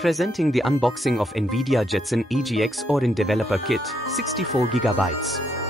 Presenting the unboxing of NVIDIA Jetson AGX Orin Developer Kit, 64GB.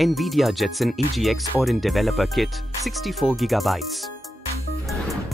NVIDIA Jetson AGX Orin Developer Kit, 64GB.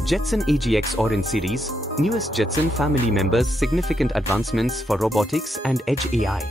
Jetson AGX Orin series, newest Jetson family members significant advancements for robotics and edge AI.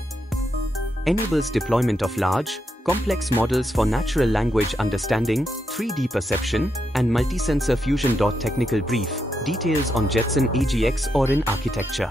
Enables deployment of large, complex models for natural language understanding, 3D perception, and multi-sensor fusion. Technical brief, details on Jetson AGX Orin architecture.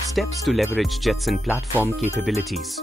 Steps to leverage Jetson platform capabilities.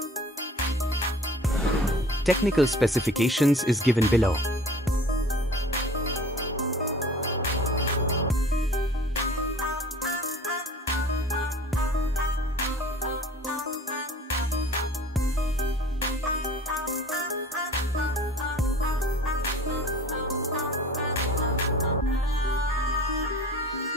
Technical specifications is given below.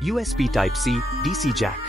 USB Type-C DC jack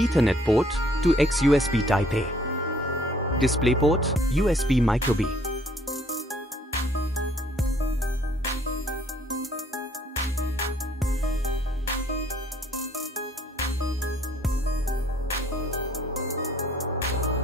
Ethernet port to X USB Type-A. DisplayPort USB Micro B.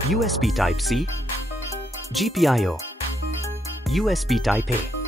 USB Type-C GPIO USB Type-A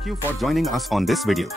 Thank you for joining us on this video.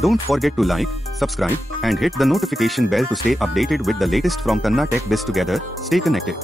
Don't forget to like, subscribe, and hit the notification bell to stay updated with the latest from Tanna TechBiz together. Stay connected.